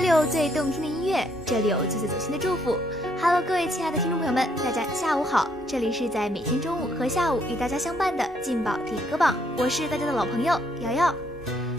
这里有最动听的音乐，这里有最最走心的祝福。Hello，各位亲爱的听众朋友们，大家下午好！这里是在每天中午和下午与大家相伴的劲爆点歌榜，我是大家的老朋友瑶瑶，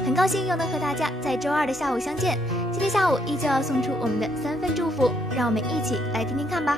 很高兴又能和大家在周二的下午相见。今天下午依旧要送出我们的三份祝福，让我们一起来听听看吧。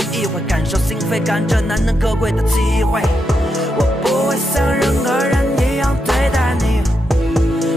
会，感受心扉，赶着难能可贵的机会。我不会像任何人一样对待你，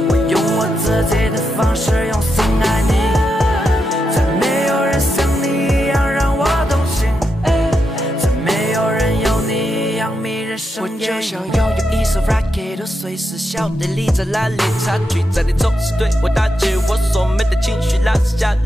我用我自己的方式用心爱你。再没有人像你一样让我动心，再没有人有你一样迷人声我就像拥有一艘 Rocket》，都随时晓得你在哪里。差距在你总是对我打击，我所没的情绪落是加里。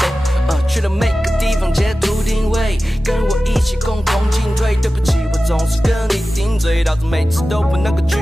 呃，去了每个地方截图定位。跟我一起共同进退。对不起，我总是跟你顶嘴，导致每次都不能够聚。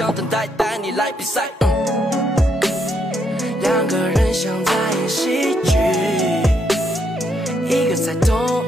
想等待，带你来比赛。两个人像在演喜剧，一个在逗。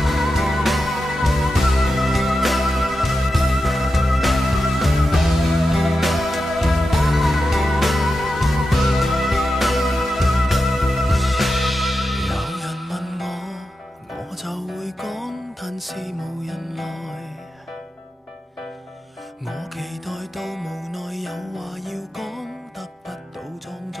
待到无奈，有话要讲，得不到装载。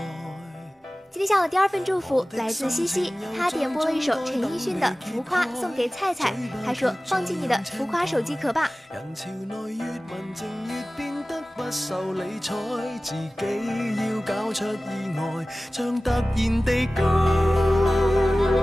今天下午第二份祝福来自西西，她点播了一首陈奕迅的《浮夸》送给菜菜，她说：“放弃你的浮夸手机壳吧。”人潮内越文静越变得不受理睬，自己要搞出意外，像突然地高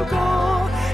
歌。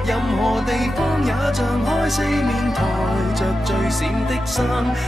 任何地方也像开四面台，着最闪的衫，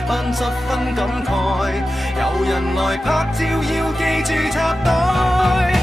扮十分感慨。有人来拍照，要记住插袋。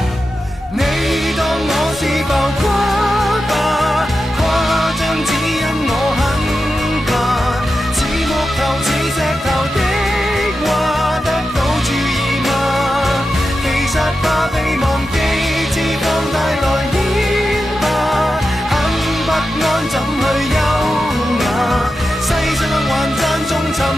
你当我是浮夸？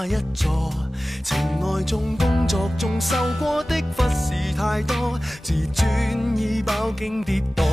那一座情爱中、工作中受过的忽视太多，自尊已饱经跌堕。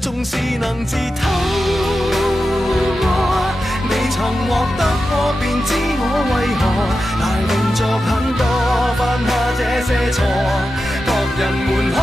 纵是能自偷我，未曾获得过，便知我为何大动作很多，犯下这些错，各人们。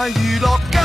大娱乐家。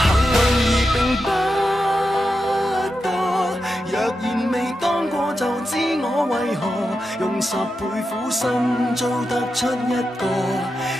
幸运而并不多，若然未当过，就知我为何用十倍苦心做突出一个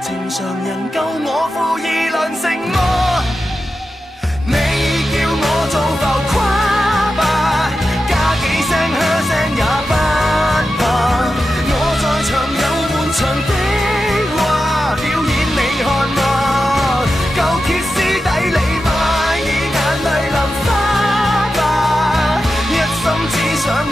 情常人，救我富义良性。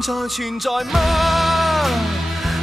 存在存在吗？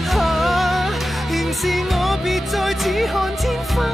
哈，仍是我，别再只看天花。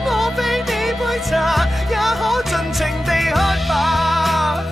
我非你杯茶，也可尽情地喝吧。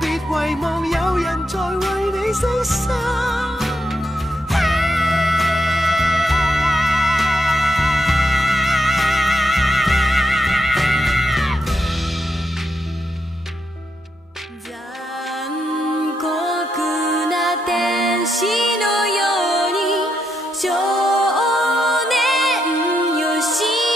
别遗忘有人在为你牺牲。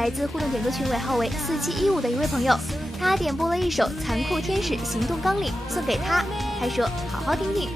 来自互动点歌群尾号为四七一五的一位朋友，他点播了一首《残酷天使行动纲领》送给他，他说好好听听。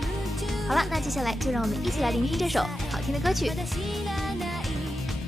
好了，那接下来就让我们一起来聆听这首好听的歌曲。私知らない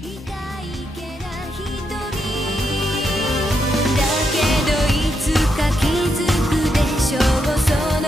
痛いけな瞳だけどいつか気づくでしょうその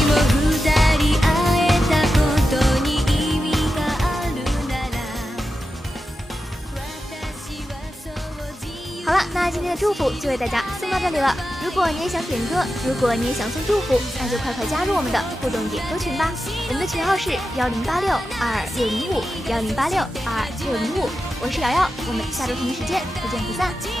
今天的祝福就为大家送到这里了。如果你也想点歌，如果你也想送祝福，那就快快加入我们的互动点歌群吧。我们的群号是幺零八六二六零五幺零八六二六零五。我是瑶瑶，我们下周同一时间不见不散。